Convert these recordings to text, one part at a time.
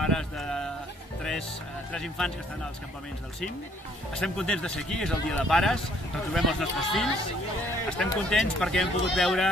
pares de tres, eh, tres infants que estan als campaments del CIM. Estem contents de ser aquí, és el dia de pares, retrobem els nostres fills. Estem contents perquè hem pogut veure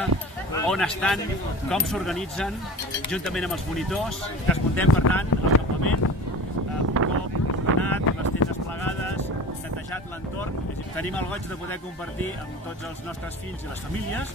on estan, com s'organitzen, juntament amb els monitors. Descomptem, per tant, el campament, eh, un cop ordenat, les tendes plegades, netejat l'entorn. Tenim el goig de poder compartir amb tots els nostres fills i les famílies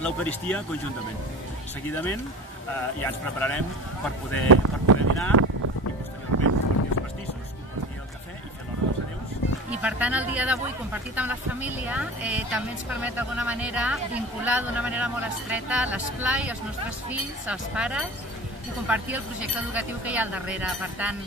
l'Eucaristia conjuntament. Seguidament eh, ja ens prepararem per poder, per poder dinar i posteriorment compartir els pastissos, compartir el cafè i fer l'hora dels adeus. I per tant el dia d'avui compartit amb la família eh, també ens permet d'alguna manera vincular d'una manera molt estreta l'esplai, els nostres fills, els pares i compartir el projecte educatiu que hi ha al darrere. Per tant,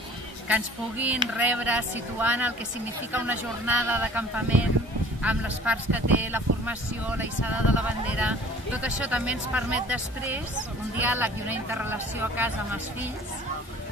que ens puguin rebre situant el que significa una jornada de campament amb les parts que té la formació, la hissada de la bandera, tot això també ens permet després un diàleg i una interrelació a casa amb els fills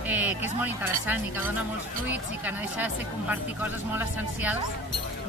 eh, que és molt interessant i que dona molts fruits i que no deixa de ser compartir coses molt essencials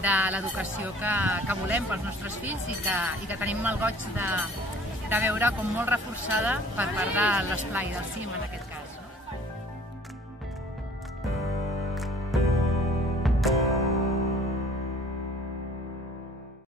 de l'educació que, que volem pels nostres fills i que, i que tenim el goig de, de veure com molt reforçada per part de l'esplai del CIM en aquest cas.